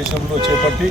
దేశంలో చేపట్టి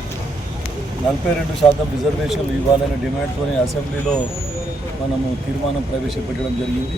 నలభై రెండు శాతం రిజర్వేషన్లు ఇవ్వాలనే డిమాండ్తోనే అసెంబ్లీలో మనము తీర్మానం ప్రవేశపెట్టడం జరిగింది.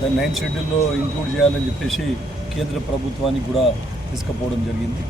దాన్ని నైన్ షెడ్యూల్లో ఇంక్లూడ్ చేయాలని చెప్పేసి కేంద్ర ప్రభుత్వానికి కూడా తీసుకుపోవడం జరిగింది.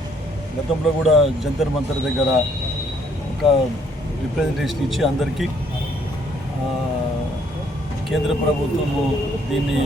గతంలో కూడా జంతర్ మంతర్ దగ్గర ఒక రిప్రజెంటేషన్ ఇచ్చి అందరికీ కేంద్ర ప్రభుత్వము దీన్ని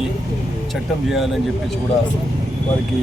చట్టం చేయాలని చెప్పేసి కూడా వారికి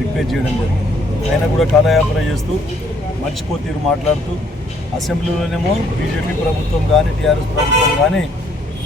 రిక్వెస్ట్ చేయడం జరిగింది. ఆయన కూడా కాలయాపన చేస్తూ మర్చిపోతీరు మాట్లాడుతూ అసెంబ్లీలోనేమో బీజేపీ ప్రభుత్వం కానీ టీఆర్ఎస్ ప్రభుత్వం కానీ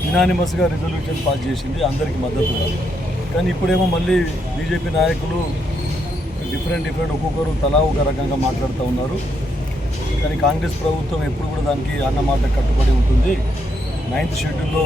యునానిమస్గా రిజల్యూషన్ పాస్ చేసింది. అందరికీ మద్దతుగా కానీ ఇప్పుడేమో మళ్ళీ బీజేపీ నాయకులు డిఫరెంట్ డిఫరెంట్ ఒక్కొక్కరు తలా ఒక రకంగా మాట్లాడుతూ ఉన్నారు. కానీ కాంగ్రెస్ ప్రభుత్వం ఎప్పుడు కూడా దానికి అన్నమాట కట్టుబడి ఉంటుంది. నైన్త్ షెడ్యూల్లో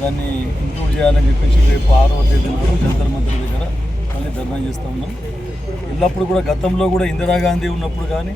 దాన్ని ఇంక్లూడ్ చేయాలని చెప్పేసి రేపు ఆరవ తేదీ నాడు జంతర్ మంత్రి దగ్గర మళ్ళీ ధర్నా చేస్తూ ఉన్నాం. ఎల్లప్పుడు కూడా గతంలో కూడా ఇందిరాగాంధీ ఉన్నప్పుడు కానీ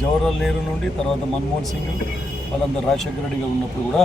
జవహర్లాల్ నెహ్రూ నుండి తర్వాత మన్మోహన్ సింగ్ వాళ్ళందరూ రాజశేఖర రెడ్డిగా ఉన్నప్పుడు కూడా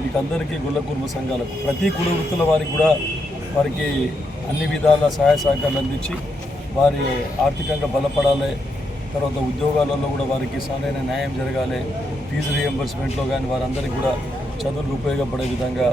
మీకు అందరికీ గుళ్ళ కుటుంబ సంఘాలకు ప్రతి కుల వృత్తుల వారికి కూడా వారికి అన్ని విధాల సహాయ సహకారాలు అందించి వారి ఆర్థికంగా బలపడాలి తర్వాత ఉద్యోగాలలో కూడా వారికి సరైన న్యాయం జరగాలి ఫీజు రియంబర్స్మెంట్లో కానీ వారందరికీ కూడా చదువులు ఉపయోగపడే విధంగా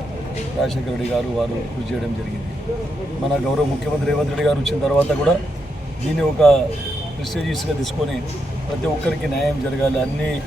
రాజశేఖర రెడ్డి గారు వారు కృషి చేయడం జరిగింది. మన గౌరవ ముఖ్యమంత్రి రేవంత్ రెడ్డి గారు వచ్చిన తర్వాత కూడా దీన్ని ఒక ప్రిస్టేజియస్గా తీసుకొని ప్రతి ఒక్కరికి న్యాయం జరగాలి అన్ని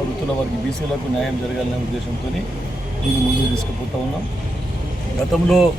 వృత్తుల వారికి బీసీలకు న్యాయం జరగాలనే ఉద్దేశంతో దీన్ని ముందుకు తీసుకుపోతా ఉన్నాం. గతంలో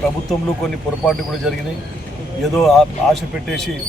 ప్రభుత్వంలో కొన్ని పొరపాట్లు కూడా జరిగినాయి. ఏదో ఆ- ఆశ పెట్టేసి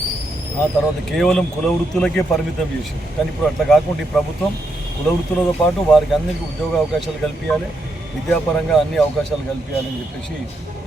ఆ తర్వాత కేవలం కుల వృత్తులకే పరిమితం చేసి కానీ ఇప్పుడు అట్లా కాకుండా ఈ ప్రభుత్వం కుల వృత్తులతో పాటు వారికి అందరికీ ఉద్యోగ అవకాశాలు కల్పించాలి విద్యాపరంగా అన్ని అవకాశాలు కల్పించాలని చెప్పేసి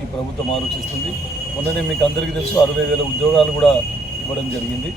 ఈ ప్రభుత్వం ఆలోచిస్తుంది. మొన్ననే మీకు అందరికీ తెలుసు అరవై వేల ఉద్యోగాలు కూడా ఇవ్వడం జరిగింది.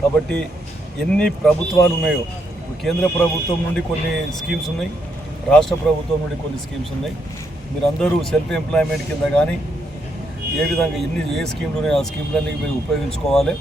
కాబట్టి ఎన్ని ప్రభుత్వాలు ఉన్నాయో ఇప్పుడు కేంద్ర ప్రభుత్వం నుండి కొన్ని స్కీమ్స్ ఉన్నాయి రాష్ట్ర ప్రభుత్వం నుండి కొన్ని స్కీమ్స్ ఉన్నాయి. మీరందరూ సెల్ఫ్ ఎంప్లాయ్మెంట్ కింద కానీ ఏ విధంగా ఎన్ని ఏ స్కీమ్లు ఉన్నాయో ఆ స్కీమ్లన్నీ మీరు ఉపయోగించుకోవాలి.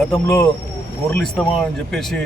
గతంలో గొర్రెలు ఇస్తామా అని చెప్పేసి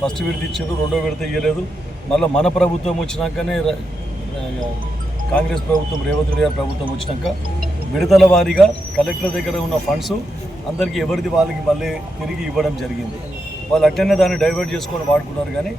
ఫస్ట్ విడత ఇచ్చారు రెండో విడత ఇవ్వలేదు మళ్ళీ మన ప్రభుత్వం వచ్చినాకనే కాంగ్రెస్ ప్రభుత్వం రేవంత్ రెడ్డి గారి ప్రభుత్వం వచ్చినాక విడతల వారీగా కలెక్టర్ దగ్గర ఉన్న ఫండ్స్ అందరికీ ఎవరిది వాళ్ళకి మళ్ళీ తిరిగి ఇవ్వడం జరిగింది. వాళ్ళు అట్టనే దాన్ని డైవర్ట్ చేసుకొని వాడుకున్నారు కానీ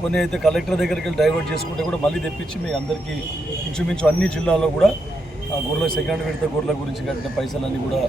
కొన్ని అయితే కలెక్టర్ దగ్గరికి వెళ్ళి డైవర్ట్ చేసుకుంటే కూడా మళ్ళీ తెప్పించి మీ అందరికీ ఇంచుమించు అన్ని జిల్లాల్లో కూడా ఆ గొర్రెల సెకండ్ విడత గొర్రెల గురించి కట్టిన పైసలన్నీ కూడా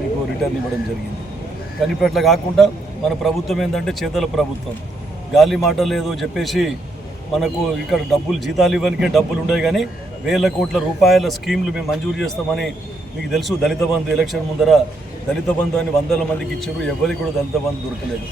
మీకు రిటర్న్ ఇవ్వడం జరిగింది. కానీ ఇప్పుడు అట్లా కాకుండా మన ప్రభుత్వం ఏంటంటే చేతల ప్రభుత్వం. గాలి మాట లేదు చెప్పేసి మనకు ఇక్కడ డబ్బులు జీతాలు ఇవ్వనికే డబ్బులు ఉండే కానీ వేల కోట్ల రూపాయల స్కీమ్లు మేము మంజూరు చేస్తామని మీకు తెలుసు దళిత బంధు ఎలక్షన్ ముందర దళిత బంధు అని వందల మందికి ఇచ్చారు ఎవరికి కూడా దళిత బంధు దొరకలేదు.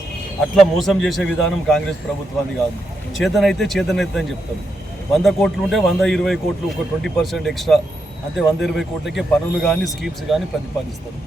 అట్లా మోసం చేసే విధానం కాంగ్రెస్ ప్రభుత్వాన్ని కాదు. చేతనైతే చేతనైతే అని చెప్తారు. వంద కోట్లు ఉంటే వంద ఇరవై కోట్లు ఒక ట్వంటీ పర్సెంట్ ఎక్స్ట్రా అంటే వంద ఇరవై కోట్లకే పనులు కానీ స్కీమ్స్ కానీ ప్రతిపాదిస్తారు.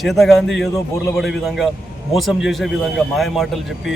చేతగాంధీ ఏదో బోర్ల పడే విధంగా మోసం చేసే విధంగా మాయ మాటలు చెప్పి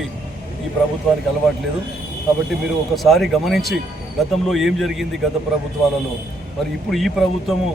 ఈ ప్రభుత్వానికి అలవాట్లేదు కాబట్టి మీరు ఒకసారి గమనించి గతంలో ఏం జరిగింది గత ప్రభుత్వాలలో? మరి ఇప్పుడు ఈ ప్రభుత్వము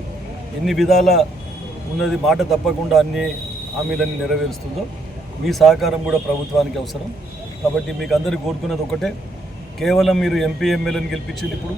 ఎన్ని విధాల ఉన్నది మాట తప్పకుండా అన్ని హామీలన్నీ నెరవేరుస్తుందో మీ సహకారం కూడా ప్రభుత్వానికి అవసరం. కాబట్టి మీకు అందరికీ కోరుకున్నది ఒకటే కేవలం మీరు ఎంపీ ఎమ్మెల్యేని గెలిపించింది ఇప్పుడు.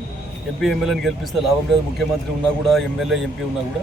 ఎంపీ ఎమ్మెల్యేని గెలిపిస్తే లాభం లేదు ముఖ్యమంత్రి ఉన్నా కూడా ఎమ్మెల్యే ఎంపీ ఉన్నా కూడా.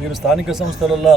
మీరు స్థానిక సంస్థలలో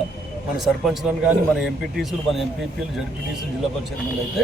మన సర్పంచ్లను కానీ మన ఎంపీటీసులు మన ఎంపీపీలు జడ్పీటీసులు జిల్లా పరిషత్లు అయితే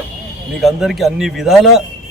మీకు అందరికీ అన్ని విధాల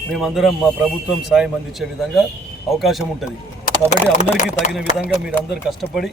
మేమందరం మా ప్రభుత్వం సాయం అందించే విధంగా అవకాశం ఉంటుంది. కాబట్టి అందరికీ తగిన విధంగా మీరు అందరు కష్టపడి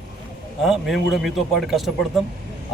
మేము కూడా మీతో పాటు కష్టపడతాం.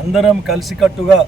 అందరం కలిసికట్టుగా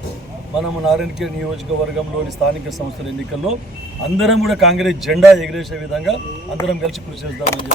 మనము నారాయణఖేడ్ నియోజకవర్గంలోని స్థానిక సంస్థల ఎన్నికల్లో అందరం కూడా కాంగ్రెస్ జెండా ఎగిరేసే విధంగా అందరం కలిసి కృషి చేద్దామని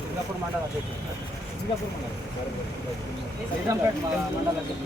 ಸಿಂಗಾಪುರ್ ಮಂಡಲ ಅಧ್ಯಕ್ಷ ಸಿಂಗಾಪುರ್ ಮಂಡಲ ನಿಜಾಂಪೇಟ್ ಮಂಡಲ ಅಧ್ಯಕ್ಷ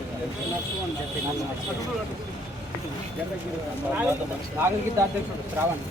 ನಾಗರಿಕಿದ್ದ ಅಧ್ಯಕ್ಷರು ಶ್ರಾವಣ್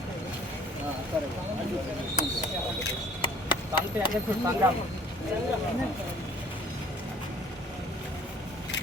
ಸಂಸ್ಥೆ ಅಧ್ಯಕ್ಷರು ಸಂಗ್ರಾಮ್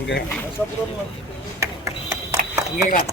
이게 이게가.